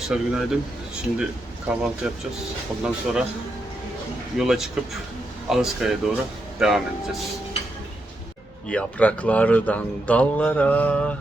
Arkadaşlar günaydın. Şimdi kahvaltı yapacağız. Ondan sonra yola çıkıp Ağızkaya doğru devam edeceğiz. Yapraklardan dallara,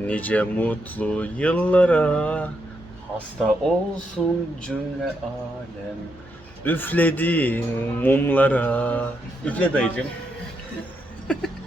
nice mutlu yıllara, hasta olsun cümle alem, üflediğin mumlara. Üfle dayıcım.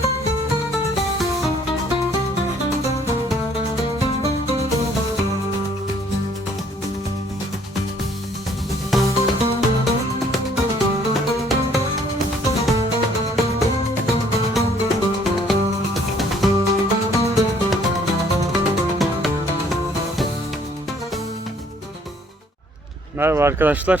Merhaba arkadaşlar.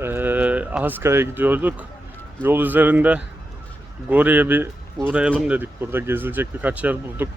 Ee, Ahıska'ya gidiyorduk. Yol üzerinde Gore'ye bir uğrayalım dedik. Burada gezilecek birkaç yer bulduk.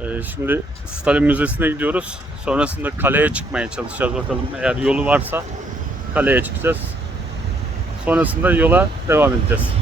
Ee, şimdi Stalin Müzesi'ne gidiyoruz. Sonrasında kaleye çıkmaya çalışacağız bakalım. Eğer yolu varsa kaleye çıkacağız. Sonrasında yola devam edeceğiz.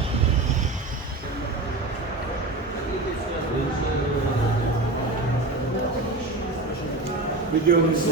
Videomuz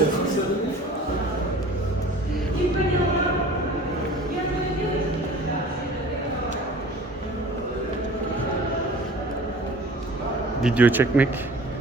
Video çekmek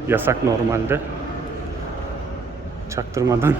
yasak normalde. Çaktırmadan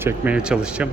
çekmeye çalışacağım.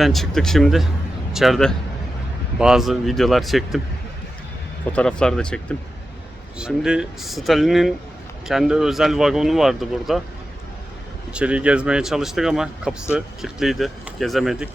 Müzeden çıktık şimdi. İçeride bazı videolar çektim. Fotoğraflar da çektim. Şimdi Stalin'in kendi özel vagonu vardı burada. İçeriği gezmeye çalıştık ama kapısı kilitliydi. Gezemedik.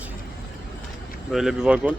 Böyle bir vagon.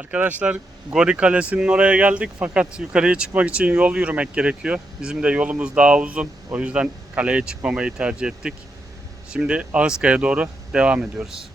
Arkadaşlar Gori Kalesi'nin oraya geldik fakat yukarıya çıkmak için yol yürümek gerekiyor. Bizim de yolumuz daha uzun. O yüzden kaleye çıkmamayı tercih ettik. Şimdi Ağızkaya doğru devam ediyoruz.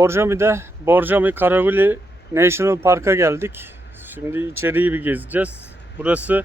Borjomi'de Borjomi Karaguli National Park'a geldik. Şimdi içeriği bir gezeceğiz. Burası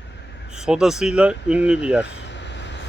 sodasıyla ünlü bir yer.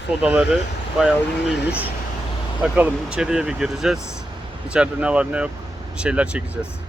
Sodaları bayağı ünlüymüş. Bakalım içeriye bir gireceğiz. İçeride ne var ne yok bir şeyler çekeceğiz.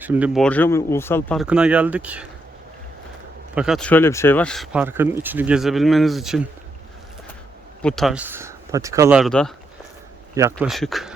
Şimdi Borjomi Ulusal Parkı'na geldik. Fakat şöyle bir şey var. Parkın içini gezebilmeniz için bu tarz patikalarda yaklaşık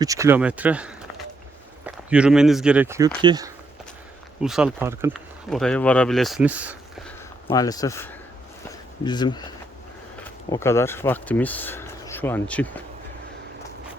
3 kilometre yürümeniz gerekiyor ki Ulusal Park'ın oraya varabilirsiniz. Maalesef bizim o kadar vaktimiz şu an için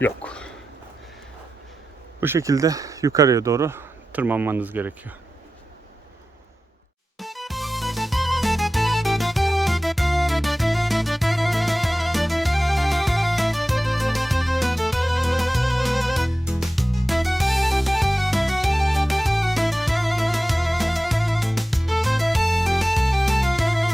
yok. Bu şekilde yukarıya doğru tırmanmanız gerekiyor.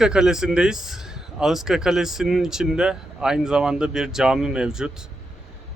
Ahıska Kalesi'ndeyiz. Ahıska Kalesi'nin içinde aynı zamanda bir cami mevcut.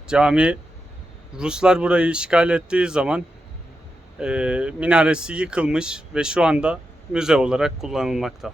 Cami Ruslar burayı işgal ettiği zaman e, minaresi yıkılmış ve şu anda müze olarak kullanılmakta.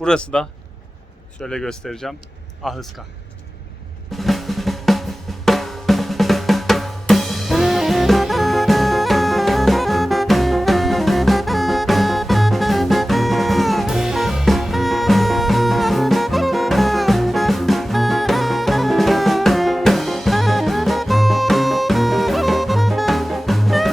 Burası da şöyle göstereceğim. Ahıska.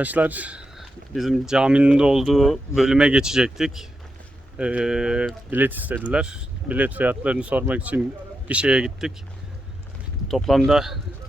Arkadaşlar bizim caminin de olduğu bölüme geçecektik. Ee, bilet istediler. Bilet fiyatlarını sormak için gişeye gittik. Toplamda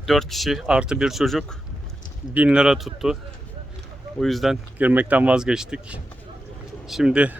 4 kişi artı bir çocuk 1000 lira tuttu. O yüzden girmekten vazgeçtik. Şimdi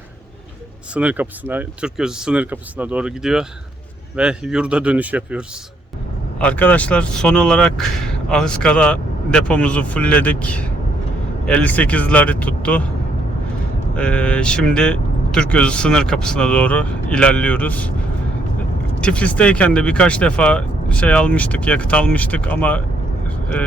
sınır kapısına, Türk gözü sınır kapısına doğru gidiyor ve yurda dönüş yapıyoruz. Arkadaşlar son olarak Ahıska'da depomuzu fullledik. 58 lari tuttu. Ee, şimdi Türk gözü sınır kapısına doğru ilerliyoruz. Tiflis'teyken de birkaç defa şey almıştık, yakıt almıştık ama e,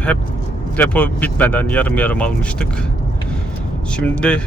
hep depo bitmeden yarım yarım almıştık. Şimdi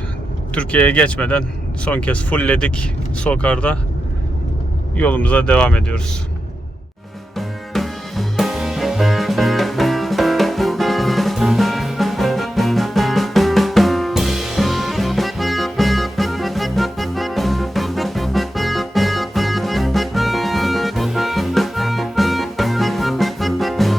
Türkiye'ye geçmeden son kez fullledik Sokar'da. Yolumuza devam ediyoruz.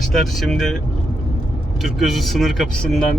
Arkadaşlar şimdi Türk Gözü sınır kapısından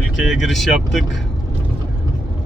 ülkeye giriş yaptık.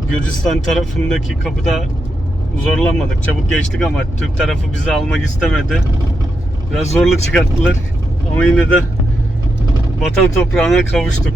Gürcistan tarafındaki kapıda zorlanmadık. Çabuk geçtik ama Türk tarafı bizi almak istemedi. Biraz zorluk çıkarttılar ama yine de vatan toprağına kavuştuk.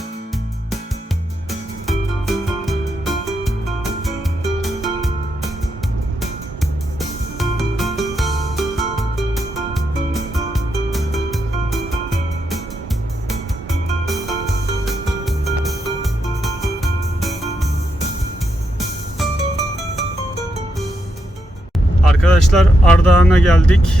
Arkadaşlar Ardahan'a geldik.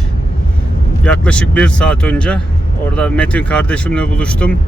Yaklaşık bir saat önce. Orada Metin kardeşimle buluştum.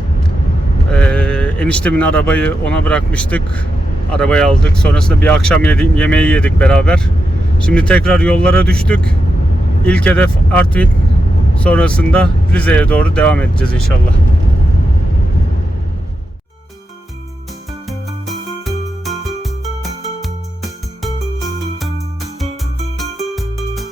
Ee, eniştemin arabayı ona bırakmıştık. Arabayı aldık. Sonrasında bir akşam yedi- yemeği yedik beraber. Şimdi tekrar yollara düştük. İlk hedef Artvin. Sonrasında Rize'ye doğru devam edeceğiz inşallah.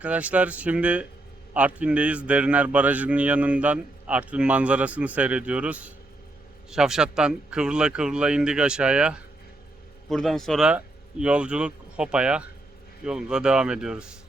Arkadaşlar şimdi Artvin'deyiz. Deriner Barajı'nın yanından Artvin manzarasını seyrediyoruz. Şavşat'tan kıvrıla kıvrıla indik aşağıya. Buradan sonra yolculuk Hopa'ya. Yolumuza devam ediyoruz.